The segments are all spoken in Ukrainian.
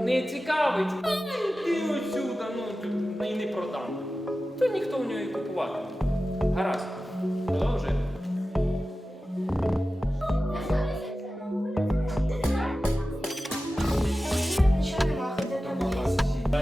Не цікавить. Ай, ти отсюда, ну і не продам. То ніхто в нього і купувати. Гаразд. До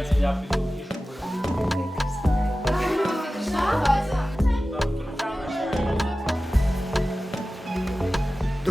місця. Я піду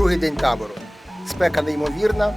Другий день табору. Спека неймовірна,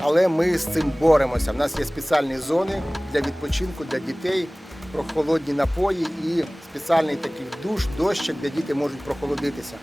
але ми з цим боремося. У нас є спеціальні зони для відпочинку для дітей, прохолодні напої і спеціальний такий душ, дощик, де діти можуть прохолодитися.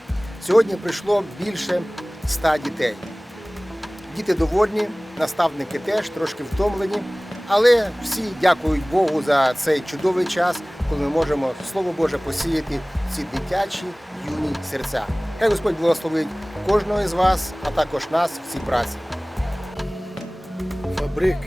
Сьогодні прийшло більше ста дітей. Діти довольні, наставники теж трошки втомлені, але всі дякують Богу за цей чудовий час, коли ми можемо Слово Боже посіяти ці дитячі юні серця. Хай Господь благословить кожного із вас, а також нас в цій праці. Фабрик.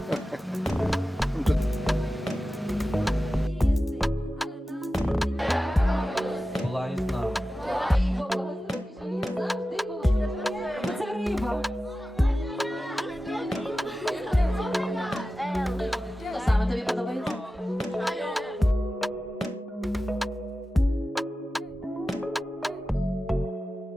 Що саме тобі подобається?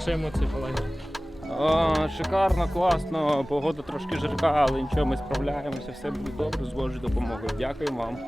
Ваші емоції, Паленька. Шикарно, класно. Погода трошки жарка, але нічого, ми справляємося, все буде добре з Божою допомогою. Дякую вам.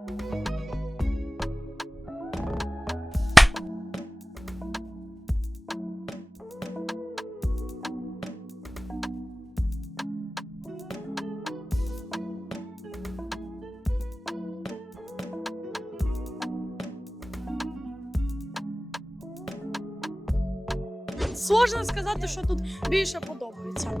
Сложно сказати, що тут більше подобається.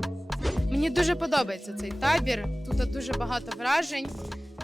Мені дуже подобається цей табір. Тут дуже багато вражень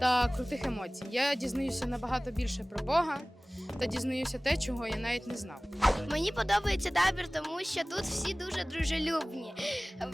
та крутих емоцій. Я дізнаюся набагато більше про Бога та дізнаюся те, чого я навіть не знав. Мені подобається табір, тому що тут всі дуже дружелюбні.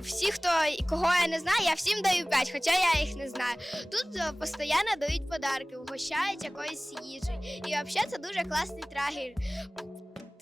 Всі, хто кого я не знаю, я всім даю 5, хоча я їх не знаю. Тут е, постійно дають подарки, угощають якоюсь їжею. І взагалі це дуже класний трагер.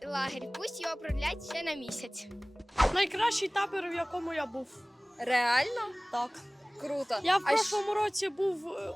Лагерь. Пусть його продлять ще на місяць. Найкращий табір, в якому я був. Реально? Так. Круто. Я в А прошлому році був. е,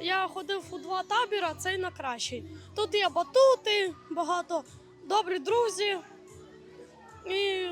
Я ходив у два табіра, цей на кращий. Тут є батути, багато добрі друзі і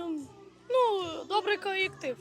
ну, добрий колектив.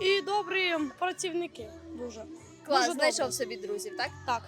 І добрі працівники. Дуже. Клас, дуже знайшов добре. собі друзів, так? Так.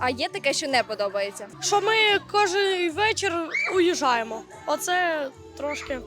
А є таке, що не подобається. Що ми кожен вечір уїжджаємо. Оце трошки.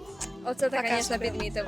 Оце ти, звісно, підмітив.